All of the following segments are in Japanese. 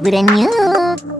ブレニュー。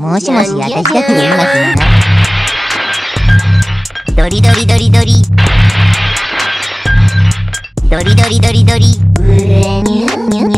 もしもし私だけど今暇ドリドリドリドリ。ドリドリドリドリ。ブレニュー。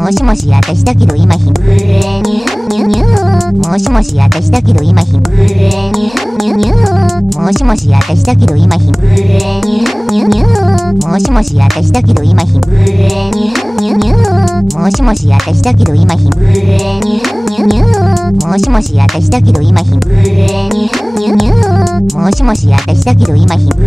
ニュニューもしもし私だけど今暇ブレニューニュニューもしもし私だけど今暇ブレニューニュニューもしもし私だけど今暇ブレニューニュニューもしもし私だけど今暇ブレニューニュニューもしもし私だけど今暇ブレニュニュもしもし私だけど今暇ブレニュニュもしもし私だけど今暇ブ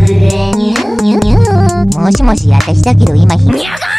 レニュニュもしもし私だけど今暇うーん。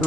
も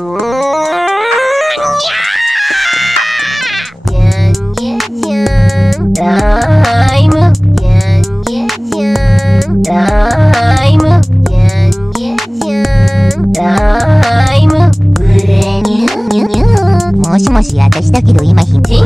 しもし、私だけど今ひん。て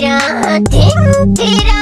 ら、てん。ぺら。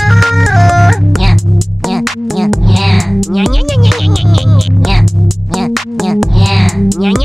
にゃうん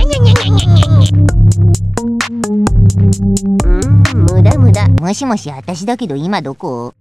無駄無駄。もしもし私だけど今どこ？